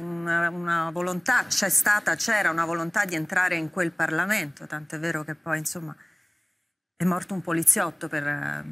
una, una volontà, c'è stata, c'era una volontà di entrare in quel Parlamento, tant'è vero che poi insomma è morto un poliziotto per,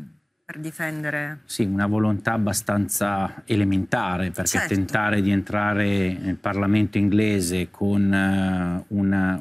per difendere... Sì, una volontà abbastanza elementare, perché certo. tentare di entrare nel Parlamento inglese con uh,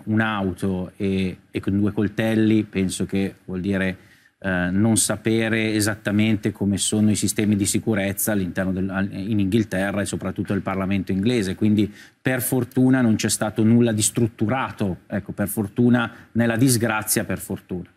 un'auto e, e con due coltelli penso che vuol dire eh, non sapere esattamente come sono i sistemi di sicurezza all'interno in Inghilterra e soprattutto del Parlamento inglese, quindi per fortuna non c'è stato nulla di strutturato, ecco, per fortuna nella disgrazia, per fortuna.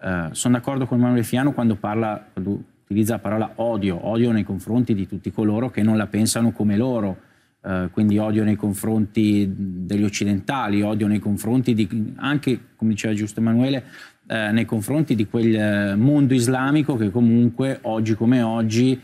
Eh, sono d'accordo con Manuel Fiano quando, parla, quando utilizza la parola odio, odio nei confronti di tutti coloro che non la pensano come loro, eh, quindi odio nei confronti degli occidentali, odio nei confronti di, anche, come diceva giusto Emanuele, eh, nei confronti di quel eh, mondo islamico che comunque oggi come oggi,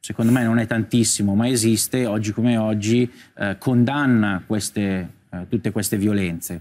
secondo me non è tantissimo, ma esiste, oggi come oggi eh, condanna queste, eh, tutte queste violenze.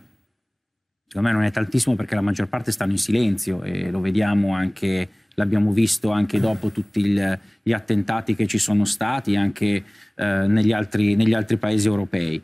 Secondo me non è tantissimo perché la maggior parte stanno in silenzio e lo vediamo anche, l'abbiamo visto anche dopo tutti il, gli attentati che ci sono stati anche eh, negli, altri, negli altri paesi europei.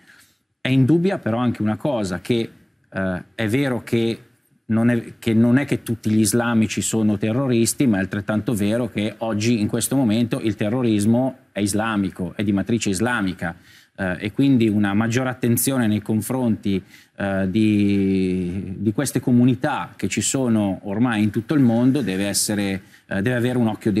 È indubbia però anche una cosa, che eh, è vero che non è, che non è che tutti gli islamici sono terroristi, ma è altrettanto vero che oggi, in questo momento, il terrorismo è islamico, è di matrice islamica eh, e quindi una maggiore attenzione nei confronti eh, di, di, queste comunità che ci sono ormai in tutto il mondo deve, essere, eh, deve avere un occhio di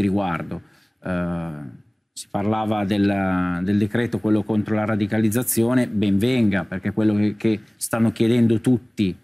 riguardo. Eh, si parlava del, del, decreto, quello contro la radicalizzazione, ben venga, perché quello che, che stanno chiedendo tutti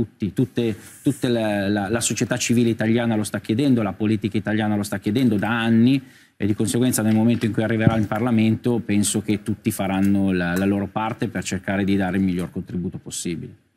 tutti, tutte, tutte la, la, la, società civile italiana lo sta chiedendo, la politica italiana lo sta chiedendo da anni e di conseguenza nel momento in cui arriverà in Parlamento penso che tutti faranno la, la loro parte per cercare di dare il miglior contributo possibile.